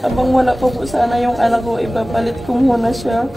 Habang wala pa po sana yung anak ko, ipapalit ko muna siya.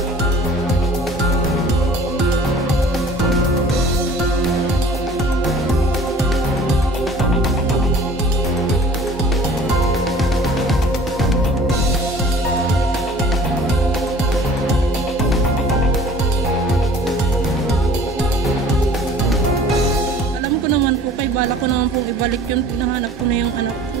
Po, kay bala ko naman pong ibalik yun. Pinahanap ko na yung anak ko.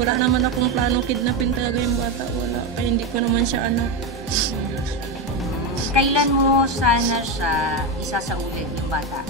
Wala naman akong plano kidnapin talaga yung bata. Wala. Kaya hindi ko naman siya anak. Kailan mo sana siya isasaulin yung bata?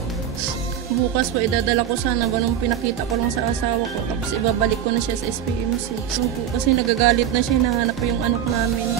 Bukas po, idadala ko sana ba nung pinakita ko lang sa asawa ko. Tapos ibabalik ko na siya sa SPMC. So, po, kasi nagagalit na siya, hinahanap ko yung anak namin.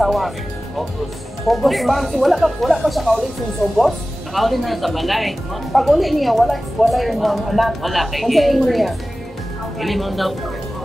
Asawa? Focus. August pa. So wala ka wala pa siya kauli since August. Nakauli na sa balay. no? Pag uli niya wala wala yung mga anak. Wala kay Ang sa mo niya. Dili mo daw.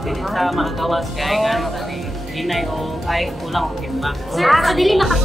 Dili sa makagawas kay ano kani hinay o ay kulang og timbang. Sir, sa dili maka...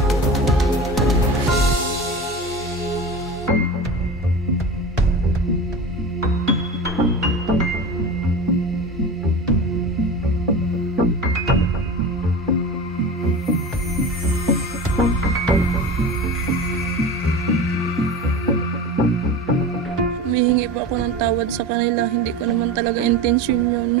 po ako ng tawad sa kanila. Hindi ko naman talaga intention yun.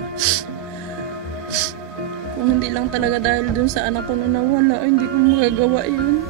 Kung hindi lang talaga dahil dun sa anak ko na nawala, hindi ko magagawa yun.